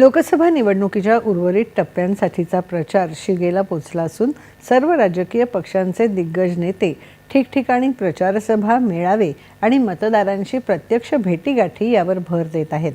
लोकसभा निवडणुकीच्या उर्वरित टप्प्यांसाठीचा प्रचार शिगेला पोचला असून सर्व राजकीय पक्षांचे दिग्गज नेते ठिकठिकाणी प्रचारसभा मेळावे आणि मतदारांशी प्रत्यक्ष भेटीगाठी यावर भर देत आहेत.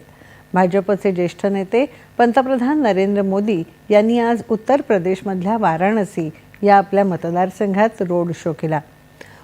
भाजपचे ज्येष्ठ नेते पंतप्रधान नरेंद्र मोदी यांनी आज उत्तर प्रदेशमधल्या वाराणसी या आपल्या मतदारसंघात रोड शो केला.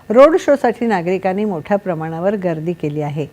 रोड शोसाठी नागरिकांनी मोठ्या प्रमाणावर गर्दी केली आहे.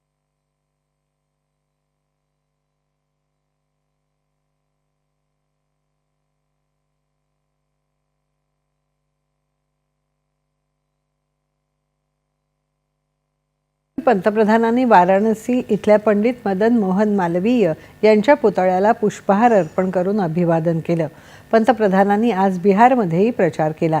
पंतप्रधानांनी वाराणसी इथल्या पंडित मदन मोहन मालवीय यांच्या पुतळ्याला पुष्पहार अर्पण करून अभिवादन केलं. पंतप्रधानांनी आज बिहारमध्येही प्रचार केला.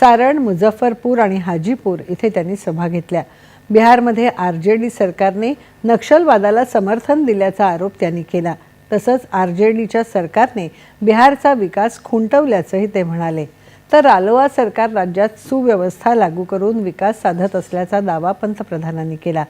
सारण मुझफ्फरपूर आणि हाजीपूर इथे त्यांनी सभा घेतल्या. बिहारमध्ये आर जे डी सरकारने नक्षलवादाला समर्थन दिल्याचा आरोप त्यांनी केला. तसंच आर जे डीच्या सरकारने बिहारचा विकास खुंटवल्याचंही ते म्हणाले. तर रालोआ सरकार राज्यात सुव्यवस्था लागू करून विकास साधत असल्याचा दावा पंतप्रधानांनी केला.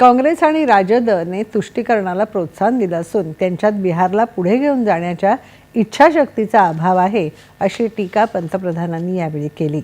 काँग्रेस आणि राजदने तुष्टीकरणाला प्रोत्साहन दिलं असून त्यांच्यात बिहारला पुढे घेऊन जाण्याच्या इच्छाशक्तीचा अभाव आहे अशी टीका पंतप्रधानांनी यावेळी केली.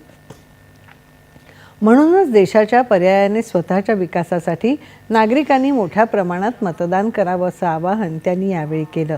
म्हणूनच देशाच्या पर्यायाने स्वतःच्या विकासासाठी नागरिकांनी मोठ्या प्रमाणात मतदान करावं असं आवाहन त्यांनी यावेळी केलं.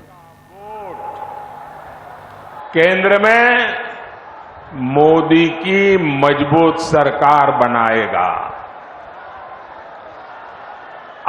केंद्र में मोदी की मज़बूत सरकार बनाएगा।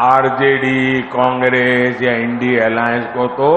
आरजेडी, कांग्रेस या इंडी अलायंस को तो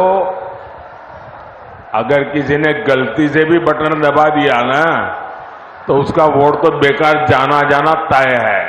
अगर किसी ने गलती से भी बटन दबा दिया ना तो उसका वोट तो बेकार जाना जाना तय है।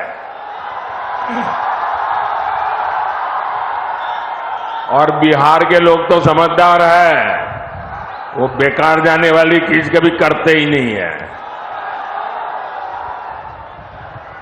और बिहार के लोग तो समझदार है। वो बेकार जाने वाली चीज़ कभी करते ही नहीं है।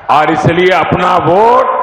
और इसलिए अपना वोट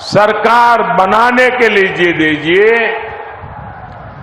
सरकार बनाने के लिए दीजिए,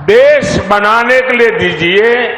देश बनाने के लिए दीजिए,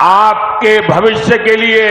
आपके भविष्य के लिए,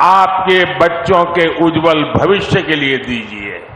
आपके बच्चों के उज्जवल भविष्य के लिए दीजिए।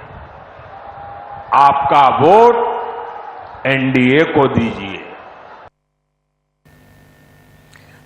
आपका वोट एनडीए को दीजिए।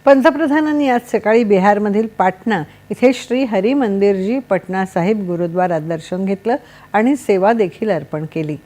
पंतप्रधानांनी आज सकाळी बिहारमधील पाटणा इथे श्री हरी मंदिरजी पटना साहिब गुरुद्वारात दर्शन घेतलं आणि सेवा देखील अर्पण केली.